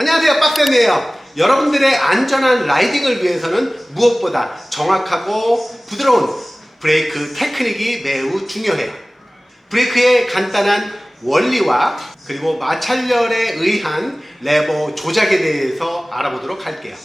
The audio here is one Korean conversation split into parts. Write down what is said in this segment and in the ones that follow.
안녕하세요 빡쌤이에요. 여러분들의 안전한 라이딩을 위해서는 무엇보다 정확하고 부드러운 브레이크 테크닉이 매우 중요해요. 브레이크의 간단한 원리와 그리고 마찰열에 의한 레버 조작에 대해서 알아보도록 할게요.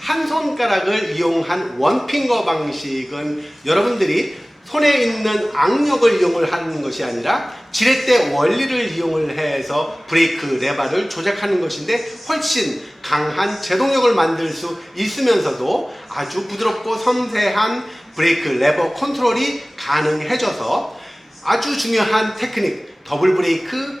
한 손가락을 이용한 원핑거 방식은 여러분들이 손에 있는 악력을 이용을 하는 것이 아니라 지렛대 원리를 이용을 해서 브레이크 레버를 조작하는 것인데 훨씬 강한 제동력을 만들 수 있으면서도 아주 부드럽고 섬세한 브레이크 레버 컨트롤이 가능해져서 아주 중요한 테크닉 더블 브레이크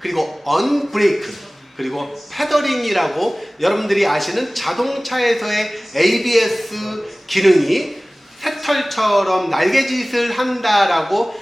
그리고 언 브레이크 그리고 패더링이라고 여러분들이 아시는 자동차에서의 ABS 기능이 새털처럼 날개짓을 한다라고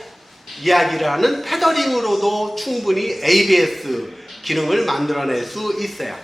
이야기를 하는 패더링으로도 충분히 ABS 기능을 만들어낼 수 있어요.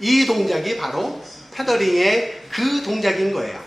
이 동작이 바로 패더링의 그 동작인 거예요.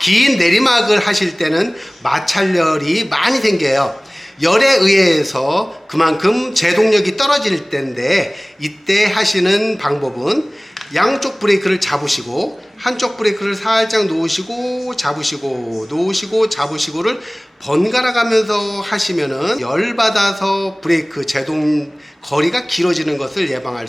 긴 내리막을 하실 때는 마찰열이 많이 생겨요. 열에 의해서 그만큼 제동력이 떨어질 때인데 이때 하시는 방법은 양쪽 브레이크를 잡으시고 한쪽 브레이크를 살짝 놓으시고 잡으시고 놓으시고 잡으시고를 번갈아 가면서 하시면은 열 받아서 브레이크 제동 거리가 길어지는 것을 예방할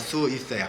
수 있어요.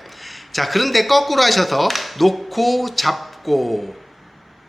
자, 그런데 거꾸로 하셔서 놓고 잡고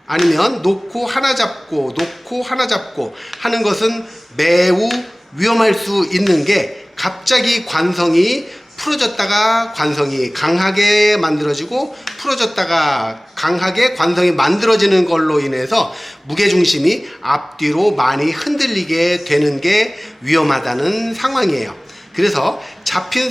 아니면 놓고 하나 잡고 놓고 하나 잡고 하는 것은 매우 위험할 수 있는 게 갑자기 관성이 풀어졌다가 관성이 강하게 만들어지고 풀어졌다가 강하게 관성이 만들어지는 걸로 인해서 무게중심이 앞뒤로 많이 흔들리게 되는 게 위험하다는 상황이에요. 그래서 잡힌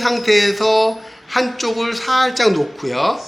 상태에서 한쪽을 살짝 놓고요.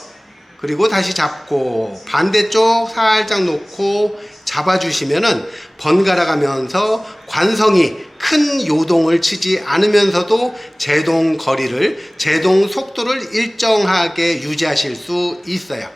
그리고 다시 잡고 반대쪽 살짝 놓고 잡아주시면은 번갈아 가면서 관성이 큰 요동을 치지 않으면서도 제동 거리를 제동 속도를 일정하게 유지하실 수 있어요.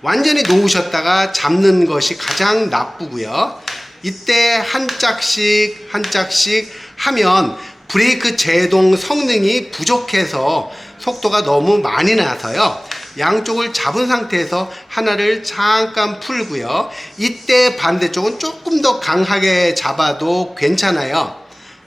완전히 놓으셨다가 잡는 것이 가장 나쁘고요. 이때 한 짝씩 한 짝씩 하면 브레이크 제동 성능이 부족해서 속도가 너무 많이 나서요. 양쪽을 잡은 상태에서 하나를 잠깐 풀고요. 이때 반대쪽은 조금 더 강하게 잡아도 괜찮아요.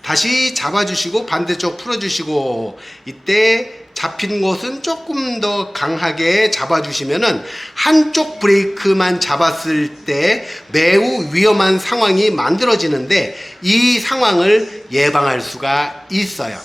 다시 잡아주시고 반대쪽 풀어주시고 이때 잡힌 곳은 조금 더 강하게 잡아주시면은 한쪽 브레이크만 잡았을 때 매우 위험한 상황이 만들어지는데 이 상황을 예방할 수가 있어요.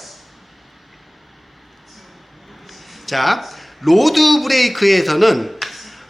자, 로드 브레이크에서는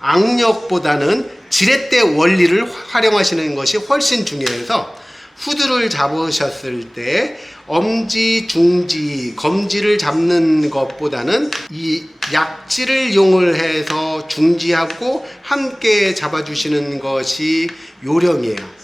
악력보다는 지렛대 원리를 활용하시는 것이 훨씬 중요해서 후드를 잡으셨을 때 엄지, 중지, 검지를 잡는 것보다는 이 약지를 이용을 해서 중지하고 함께 잡아주시는 것이 요령이에요.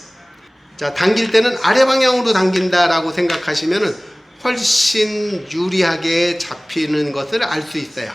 자, 당길 때는 아래 방향으로 당긴다라고 생각하시면은 훨씬 유리하게 잡히는 것을 알 수 있어요.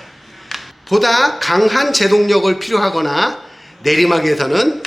보다 강한 제동력을 필요하거나 내리막에서는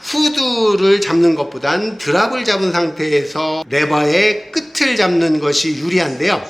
후드를 잡는 것보단 드랍을 잡은 상태에서 레버의 끝을 잡는 것이 유리한데요.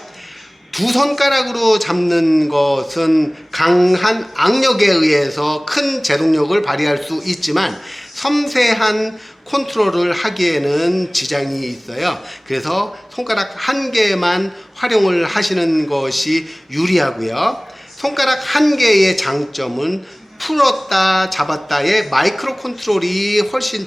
두 손가락으로 잡는 것은 강한 악력에 의해서 큰 제동력을 발휘할 수 있지만 섬세한 컨트롤을 하기에는 지장이 있어요. 그래서 손가락 한 개만 활용을 하시는 것이 유리하고요. 손가락 한 개의 장점은 풀었다 잡았다의 마이크로 컨트롤이 훨씬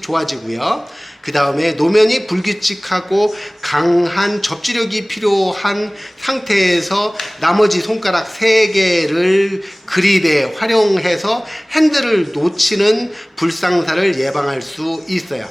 좋아지고요. 그 다음에 노면이 불규칙하고 강한 접지력이 필요한 상태에서 나머지 손가락 세 개를 그립에 활용해서 핸들을 놓치는 불상사를 예방할 수 있어요.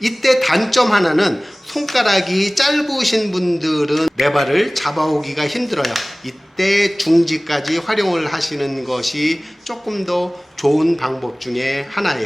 이때 단점 하나는 손가락이 짧으신 분들은 레바를 잡아오기가 힘들어요. 이때 중지까지 활용을 하시는 것이 조금 더 좋은 방법 중에 하나예요.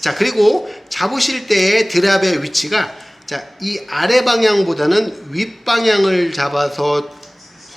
자, 그리고 잡으실 때의 드랍의 위치가 자, 이 아래 방향보다는 윗 방향을 잡아서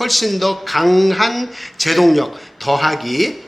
훨씬 더 강한 제동력 더하기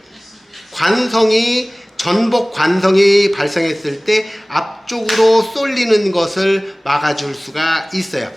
관성이 전복 관성이 발생했을 때 앞쪽으로 쏠리는 것을 막아줄 수가 있어요.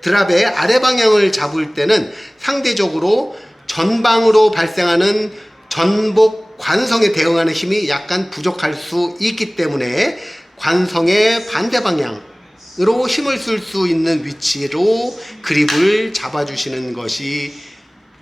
드랍의 아래 방향을 잡을 때는 상대적으로 전방으로 발생하는 전복 관성에 대응하는 힘이 약간 부족할 수 있기 때문에 관성의 반대 방향으로 힘을 쓸 수 있는 위치로 그립을 잡아주시는 것이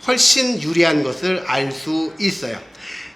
훨씬 유리한 것을 알 수 있어요.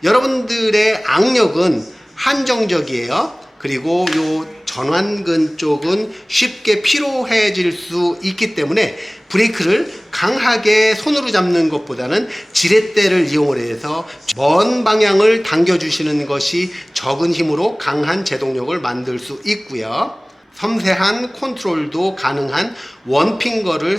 여러분들의 악력은 한정적이에요. 그리고 요 전완근 쪽은 쉽게 피로해질 수 있기 때문에 브레이크를 강하게 손으로 잡는 것보다는 지렛대를 이용을 해서 먼 방향을 당겨주시는 것이 적은 힘으로 강한 제동력을 만들 수 있고요. 섬세한 컨트롤도 가능한 원핑거를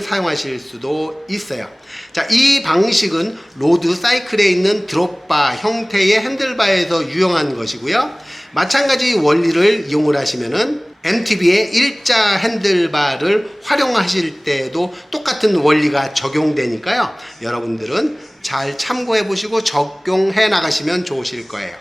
사용하실 수도 있어요. 자, 이 방식은 로드 사이클에 있는 드롭바 형태의 핸들바에서 유용한 것이고요. 마찬가지 원리를 이용을 하시면은 MTB의 일자 핸들바를 활용하실 때도 똑같은 원리가 적용되니까요. 여러분들은 잘 참고해 보시고 적용해 나가시면 좋으실 거예요.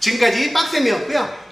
지금까지 빡셈이었고요.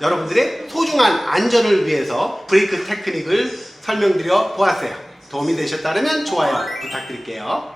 여러분들의 소중한 안전을 위해서 브레이크 테크닉을 설명드려 보았어요. 도움이 되셨다면 좋아요 부탁드릴게요.